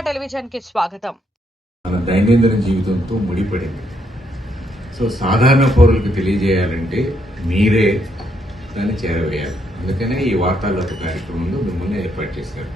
టెలివిజన్కి స్వాగతం. మన దైనందిన జీవితంతో ముడిపడింది. సో సాధారణ పౌరులకు తెలియజేయాలంటే మీరే దాన్ని చేరవేయాలి. అందుకనే ఈ వార్తాలోక కార్యక్రమంలో మిమ్మల్ని ఏర్పాటు చేశారు.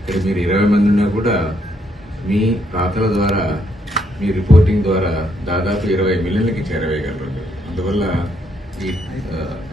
ఇక్కడ మీరు ఇరవై మంది ఉన్నా కూడా మీ రాతల ద్వారా మీ రిపోర్టింగ్ ద్వారా దాదాపు ఇరవై మిలియన్లకి చేరవేయగలరు అందువల్ల ఈ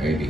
ఐడి.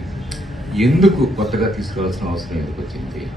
ఇది ఎందుకు కొత్తగా తీసుకోవాల్సిన అవసరం ఎందుకు వచ్చింది?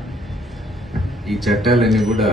ఈ చట్టాలన్నీ కూడా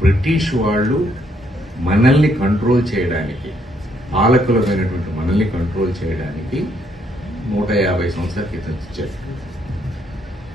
బ్రిటిష్ వాళ్ళు మనల్ని కంట్రోల్ చేయడానికి పాలకులమైనటువంటి మనల్ని కంట్రోల్ చేయడానికి నూట యాభై సంవత్సరాల క్రితం ఇచ్చారు.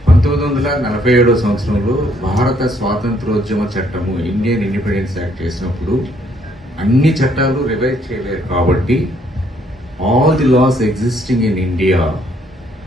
పంతొమ్మిది వందల నలభై ఏడో సంవత్సరంలో భారత స్వాతంత్రోద్యమ చట్టము ఇండియన్ ఇండిపెండెన్స్ యాక్ట్ చేసినప్పుడు అన్ని చట్టాలు రివైజ్ చేయలేరు కాబట్టి all the laws existing in India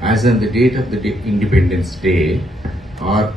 as on the date of the independence day are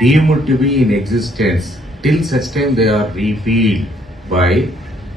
deemed to be in existence till such time they are repealed by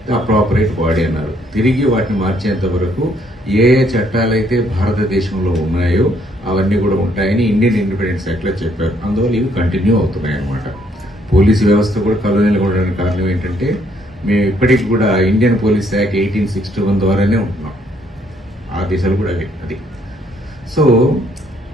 the appropriate body అన్నారు. తిరిగి వాటిని మార్చేంత వరకు ఏ ఏ చట్టాలైతే భారతదేశంలో ఉన్నాయో అవన్నీ కూడా ఉంటాయని ఇండియన్ ఇండిపెండెన్స్ యాక్ట్లో చెప్పారు. అందువల్ల ఇవి కంటిన్యూ అవుతున్నాయి అన్నమాట. పోలీసు వ్యవస్థ కూడా కలోనీలు ఉండడానికి కారణం ఏంటంటే మేము ఇప్పటికి కూడా Indian police act eighteen sixty one ద్వారానే ఉంటున్నాం. ఆ దిశలు కూడా అవి అది. సో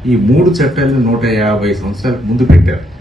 ఈ మూడు చట్టాలను నూట యాభై సంవత్సరాలకు ముందు పెట్టారు.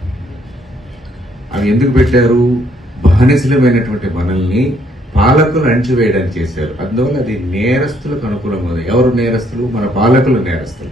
అవి ఎందుకు పెట్టారు? బానిసలమైనటువంటి మనల్ని పాలకులు అణచివేయడానికి చేశారు. అందువల్ల అది నేరస్తులకు అనుకూలంగా ఎవరు నేరస్తులు? మన పాలకులు నేరస్తులు.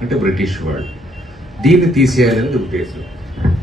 అంటే బ్రిటిష్ వాళ్ళు. దీన్ని తీసేయాలనేది ఉద్దేశం.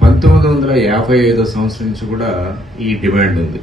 పంతొమ్మిది వందల యాభై ఐదో సంవత్సరం నుంచి కూడా ఈ డిమాండ్ ఉంది.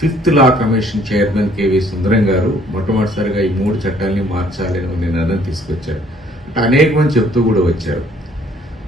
Fifth law commission chairman KV Sundaram garu మొట్టమొదటిసారిగా ఈ మూడు చట్టాలని మార్చాలని నిర్ణయం నినాదం తీసుకొచ్చారు. అంటే అనేక మంది చెప్తూ కూడా వచ్చారు.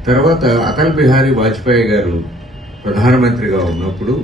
తర్వాత అటల్ బిహారీ వాజ్పేయి గారు ప్రధానమంత్రిగా ఉన్నప్పుడు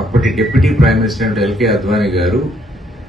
అప్పటి deputy prime minister L K Advani గారు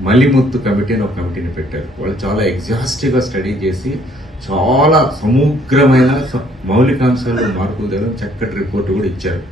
మలిముత్తు కమిటీ అని ఒక కమిటీని పెట్టారు. వాళ్ళు చాలా ఎగ్జాస్టివ్గా స్టడీ చేసి చాలా సమగ్రమైన మౌలికాంశాలు మార్పులు తేవడం చక్కటి రిపోర్ట్ కూడా ఇచ్చారు.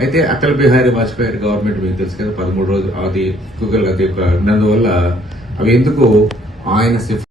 అయితే అటల్ బిహారీ వాజ్పేయి గవర్నమెంట్ మీకు తెలుసు కదా పదమూడు రోజులు అది ఎక్కువగా అది ఒక ఉన్నందువల్ల అవి ఎందుకు ఆయన